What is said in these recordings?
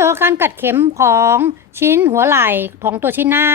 วนขอการกัดเข็มของชิ้นหัวไหล่ของตัวชิ้นหน้า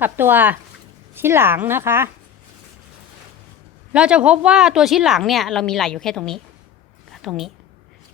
กับตัวชิ้นหลังนะคะ เราจะพบว่าตัวชิ้นหลังเนี่ยเรามีไหล่อยู่แค่ตรงนี้ ตรงนี้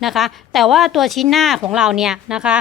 นะคะ แต่ว่าตัวชิ้นหน้าของเราเนี่ยนะคะ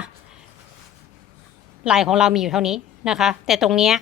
ไหล่ของเรามีอยู่เท่านี้นะคะ แต่ตรงเนี้ย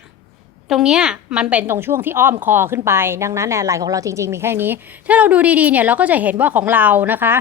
ตรงเนี้ยมันเป็นตรงช่วงที่อ้อมคอขึ้นไป ดังนั้นไหล่ของเราจริง ๆ มีแค่นี้ ถ้าเราดูดีๆเนี่ยเราก็จะเห็นว่าของเรานะคะ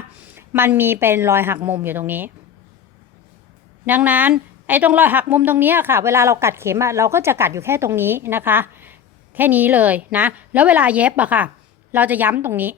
มันมีเป็นรอยหักมุมอยู่ตรงนี้ ดังนั้นไอ้ตรงรอยหักมุมตรงนี้ค่ะ เวลาเรากัดเข็มอะเราก็จะกัดอยู่แค่ตรงนี้นะคะ แค่นี้เลยนะ แล้วเวลาเย็บอะค่ะ เราจะย้ำตรงนี้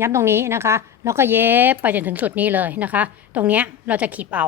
ย้ำตรงนี้นะคะ แล้วก็เย็บไปจนถึงสุดนี้เลยนะคะ ตรงเนี้ยเราจะขีบเอา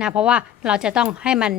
นะเพราะว่าเราจะต้องให้มัน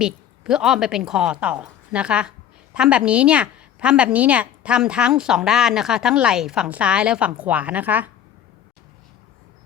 บิดเพื่ออ้อมไปเป็นคอต่อนะคะทำแบบนี้เนี่ยทำแบบนี้เนี่ยทำทั้งสองด้านนะคะ ทั้งไหล่ฝั่งซ้ายและฝั่งขวานะคะ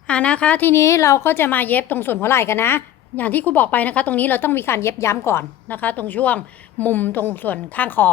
อ่านะคะทีนี้เราก็จะมาเย็บตรงส่วนหัวไหล่กันนะ อย่างที่ครูบอกไปนะคะ ตรงนี้เราต้องมีการเย็บย้ำก่อนนะคะ ตรงช่วงมุมตรงส่วนข้างคอ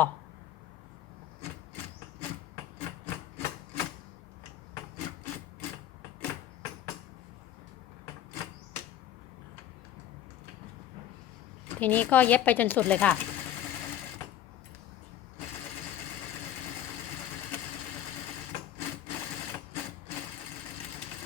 ทีนี้ก็เย็บไปจนสุดเลยค่ะ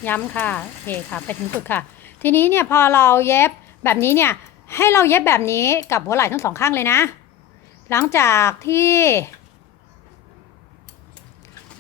ย้ำค่ะโอเคค่ะ ไปถึงสุดค่ะ ทีนี้เนี่ยพอเราเย็บ แบบนี้เนี่ยให้เราเย็บแบบนี้กับหัวไหล่ทั้งสองข้างเลยนะ หลังจากที่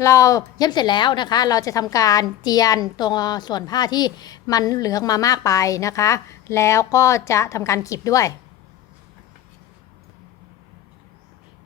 เราเย็บเสร็จแล้วนะคะ เราจะทำการเจียนตัวส่วนผ้าที่มันเหลืองมามากไปนะคะ แล้วก็จะทำการขีบด้วย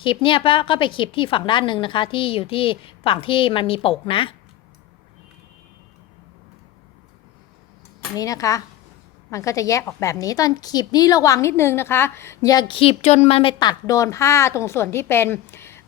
คลิปเนี่ยก็ไปคลิปที่ฝั่งด้านหนึ่งนะคะ ที่อยู่ที่ฝั่งที่มันมีปกนะนนี้นะคะ มันก็จะแยกออกแบบนี้ตอนขีบนี่ระวังนิดนึงนะคะ อย่าขีบจนมันไปตัดโดนผ้าตรงส่วนที่เป็น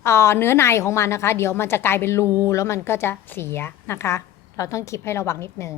เเนื้อในของมันนะคะ เดี๋ยวมันจะกลายเป็นรูแล้วมันก็จะเสียนะคะ เราต้องขีบให้ระวังนิดนึง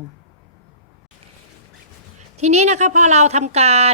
ทีนี้นะคะพอเราทำการ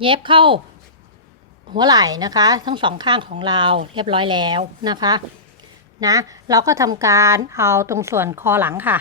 เย็บเข้าหัวไหล่นะคะ ทั้งสองข้างของเราเรียบร้อยแล้วนะคะนะเราก็ทำการเอาตรงส่วนคอหลังค่ะ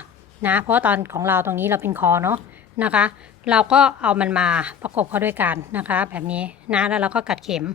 นะ เพราะตอนของเราตรงนี้เราเป็นคอเนาะนะคะ เราก็เอามันมาประกบเข้าด้วยกันนะคะ แบบนี้นะแล้วเราก็กัดเข็ม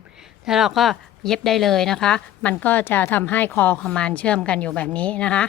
แล้วเราก็เย็บได้เลยนะคะ มันก็จะทำให้คอของมันเชื่อมกันอยู่แบบนี้นะคะ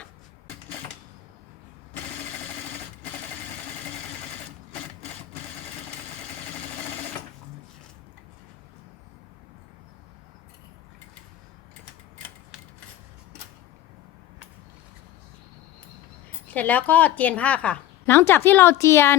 ร็จแล้วก็เจียนผ้าค่ะ หลังจากที่เราเจียน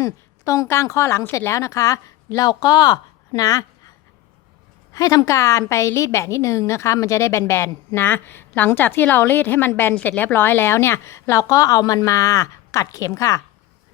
ตรงกลางคอหลังเสร็จแล้วนะคะ เราก็นะ ให้ทำการไปรีดแบะนิดนึงนะคะ มันจะได้แบนๆนะ หลังจากที่เรารีดให้มันแบนเสร็จเรียบร้อยแล้วเนี่ย เราก็เอามันมากัดเข็มค่ะ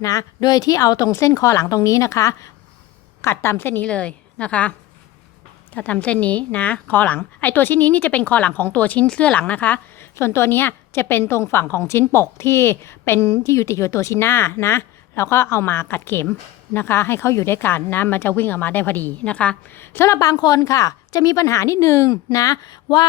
นะ โดยที่เอาตรงเส้นคอหลังตรงนี้นะคะ กัดตามเส้นนี้เลยนะคะ ถ้าทำเส้นนี้นะคอหลังไอตัวชิ้นนี้นี่จะเป็นคอหลังของตัวชิ้นเสื้อหลังนะคะ ส่วนตัวนี้จะเป็นตรงฝั่งของชิ้นปกที่เป็นที่อยู่ติดอยู่ตัวชิ้นหน้านะแล้วก็เอามากัดเข็มนะคะ ให้เขาอยู่ด้วยกันนะมันจะวิ่งออกมาได้พอดีนะคะสำหรับบางคนค่ะ จะมีปัญหานิดนึงนะว่า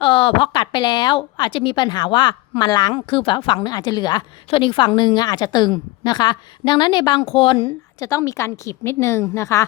เออพอกัดไปแล้วอาจจะมีปัญหาว่ามันล้างคือฝั่งหนึ่งอาจจะเหลือ ส่วนอีกฝั่งหนึ่งอาจจะตึงนะคะ ดังนั้นในบางคนจะต้องมีการขีบนิดนึงนะคะ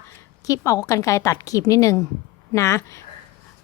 ขีบเอากันไกลตัดคลิปนิดนึงนะ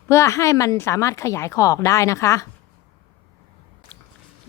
เพื่อให้มันสามารถขยายขอออกได้นะคะ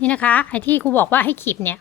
นี่นะคะไอ้ที่ครูบอกว่าให้ขีดเนี่ย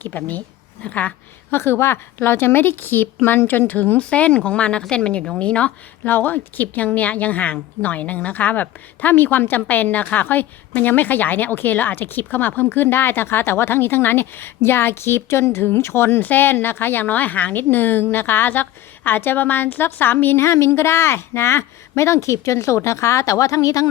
ขีดแบบนี้นะคะก็คือว่าเราจะไม่ได้ขีบมันจนถึงเส้นของมันนะเส้นมันอยู่ตรงนี้เนาะเราก็ขีบยังเนี่ยยังห่างหน่อยหนึ่งนะคะ แบบถ้ามีความจำเป็นนะคะ ค่อยมันยังไม่ขยายเนี่ยโอเคเราอาจจะขีบเข้ามาเพิ่มขึ้นได้นะคะ แต่ว่าทั้งนี้ทั้งนั้นเนี่ยอย่าขีบจนถึงชนเส้นนะคะ อย่างน้อยห่างนิดนึงนะคะสักอาจจะประมาณสักสามมิลห้ามิลก็ได้นะ ไม่ต้องขีบจนสุดนะคะ แต่ว่าทั้งนี้ทั้ง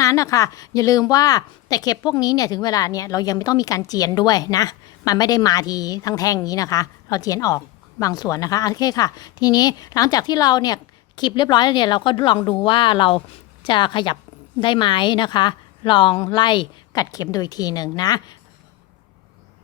นั้นนะคะอย่าลืมว่าแต่เข็บพวกนี้เนี่ยถึงเวลาเนี่ยเรายังไม่ต้องมีการเจียนด้วยนะ มันไม่ได้มาทีทั้งแท่งอย่างนี้นะคะ เราเจียนอ บางส่วนนะคะโอเคค่ะ ทีนี้หลังจากที่เราเนี่ยคลิปเรียบร้อยแล้วเนี่ยเราก็ลองดูว่าเราจะขยับได้ไหมนะคะ ลองไล่กัดเข็มดูอีกทีหนึ่งนะ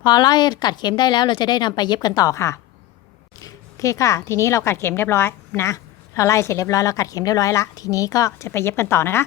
พอไล่กัดเข็มได้แล้วเราจะได้นำไปเย็บกันต่อค่ะโอเคค่ะ ทีนี้เรากัดเข็มเรียบร้อยนะเราไล่เสร็จเรียบร้อยเรากัดเข็มเรียบร้อยละทีนี้ก็จะไปเย็บกันต่อนะคะ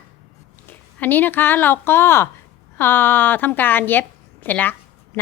อันนี้นะคะเราก็เอ่อทำการเย็บเสร็จแล้ว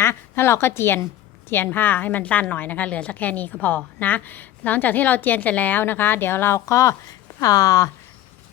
นะแล้วเราก็เจียน เจียนผ้าให้มันสั้นหน่อยนะคะ เหลือสักแค่นี้ก็พอนะ หลังจากที่เราเจียนเสร็จแล้วนะคะ เดี๋ยวเราก็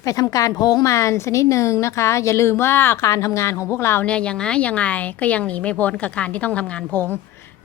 ไปทำการโพ้งมันสักนิดนึงนะคะ อย่าลืมว่าการทำงานของพวกเราเนี่ยยังไงยังไงก็ยังหนีไม่พ้นกับการที่ต้องทำงานโพ้ง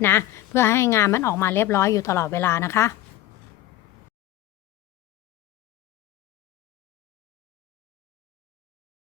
นะ เพื่อให้งานมันออกมาเรียบร้อยอยู่ตลอดเวลานะคะ